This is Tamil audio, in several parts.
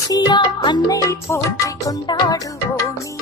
விண்ணரசியாம் அன்னை போற்றி கொண்டாடுவோமே.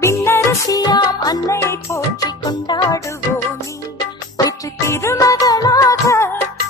விண்ணரசியாம் அன்னை போற்றி கொண்டாடுவோமே. உற்று திருமகளாக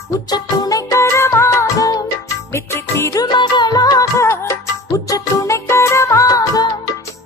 உற்ற துணைக்கரமாக வெற்றி திருமகளாக உற்ற துணைக்கரமாக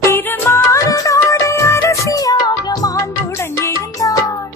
திருமாறனோடு அரசியாக மாண்புடன் இருந்தாள்.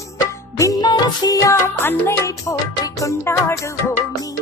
விண்ணரசியாம் அன்னை போற்றி கொண்டாடுவோமே.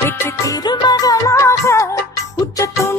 வெற்றி திருமகளா உற்ற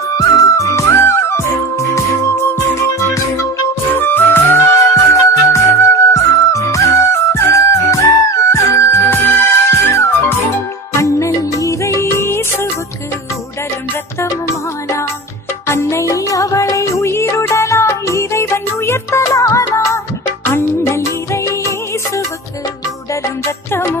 உடலும் ரத்தமுமானான் அன்னை அவளை உயிருடனாய் இறைவன் உயர்த்தலானான் அண்ணல் இறை இயேசுவுக்கு உடலும் ரத்தமுமானாள்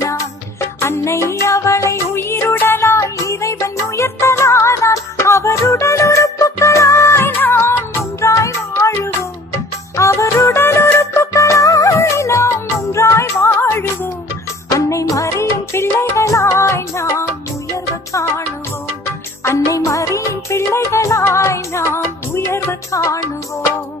காணுவோம்.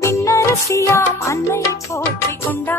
விண்ணரசியாம் அன்னையை போற்றி கொண்டா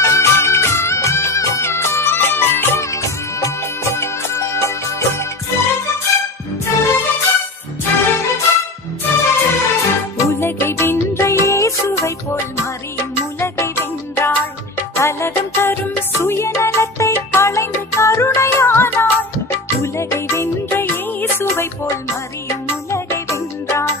அறியும் உலகை வென்றாள்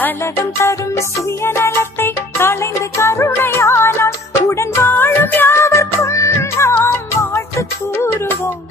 அலகம் தரும் சுயநலத்தை களைந்து கருணையானால் உடன் வாழும் யாவர்க்கும் நாம் வாழ்த்து கூறுவோம்.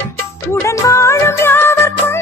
உடன் வாழும் யாவர்க்கும்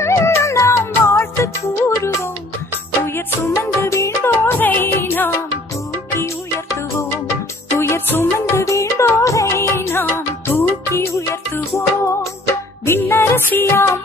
நாம் வாழ்த்து கூறுவோம். உயர் சுமந்து வீழ்ந்தோரை நாம் தூக்கி உயர்த்துவோம். உயர் சுமந்து வீழ்ந்தோரை நாம் தூக்கி உயர்த்துவோம். விண்ணரசியாம்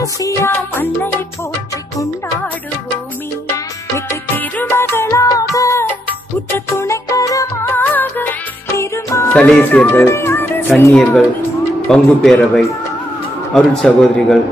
விண்ணரசியாம் அன்னையை போற்றி கொண்டாடுவோமே. எட்டு திருமகளாக உற்ற துணைக்கரமாக சலேசியர்கள் கன்னியர்கள் பங்கு பேரவை அருள் சகோதரிகள்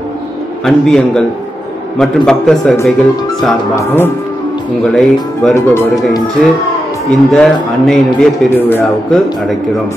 அன்பியங்கள் மற்றும் பக்த சபைகள் சார்பாகவும் உங்களை வருக வருக என்று இந்த அன்னையினுடைய பெருவிழாவுக்கு அழைக்கிறோம்.